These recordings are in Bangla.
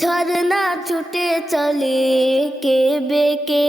ঝরনা ছুটে চলে কে বেকে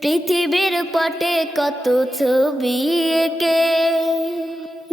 পৃথিবীর পটে কত ছবি একে?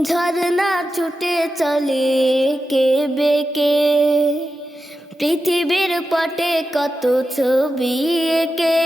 ঝরনা ছুটে চলে কে বেকে পৃথিবীর পটে কত ছবি একে?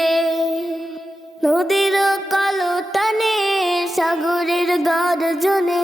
নদীর কালো টানে, সাগরের গর্জনে।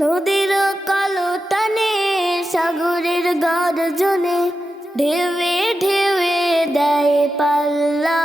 নদীর কালো টানে, সাগরের গর্জনে। ঢেউে ঢেউে দেয় পাল্লা।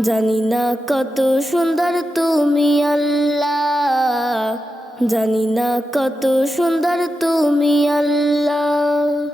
জানি না কত সুন্দর তুমি আল্লাহ। জানি না কত সুন্দর তুমি আল্লাহ।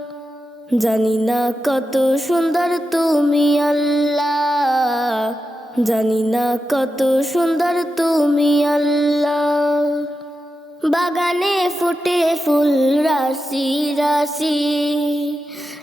জানি না কত সুন্দর তুমি আল্লাহ। জানি না কত সুন্দর তুমি আল্লাহ। বাগানে ফুটে ফুল, রাশি রাশি।